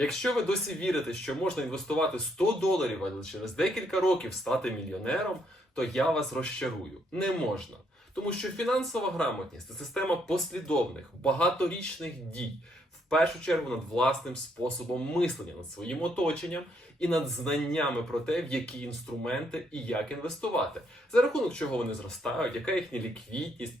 Якщо ви досі вірите, що можна інвестувати 100 доларів, але через декілька років стати мільйонером, то я вас розчарую. Не можна. Тому що фінансова грамотність це система послідовних, багаторічних дій, в першу чергу над власним способом мислення, над своїм оточенням і над знаннями про те, в які інструменти і як інвестувати, за рахунок чого вони зростають, яка їхня ліквідність,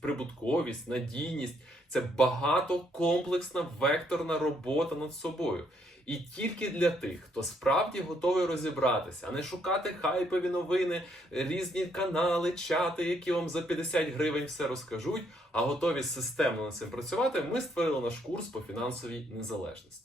прибутковість, надійність. Це багатокомплексна векторна робота над собою. І тільки для тих, хто справді готовий розібратися, а не шукати хайпові новини, різні канали, чати, які вам за 50 гривень все розкажуть, а готові системно над цим працювати, ми створили наш курс по фінансовій незалежності.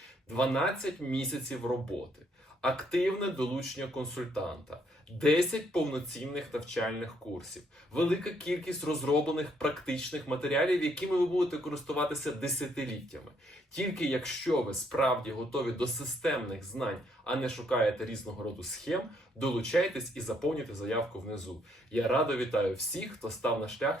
12 місяців роботи, активне долучення консультанта, 10 повноцінних навчальних курсів, велика кількість розроблених практичних матеріалів, якими ви будете користуватися десятиліттями. Тільки якщо ви справді готові до системних знань, а не шукаєте різного роду схем, долучайтесь і заповнюйте заявку внизу. Я радо вітаю всіх, хто став на шлях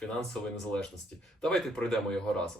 фінансової незалежності. Давайте пройдемо його разом.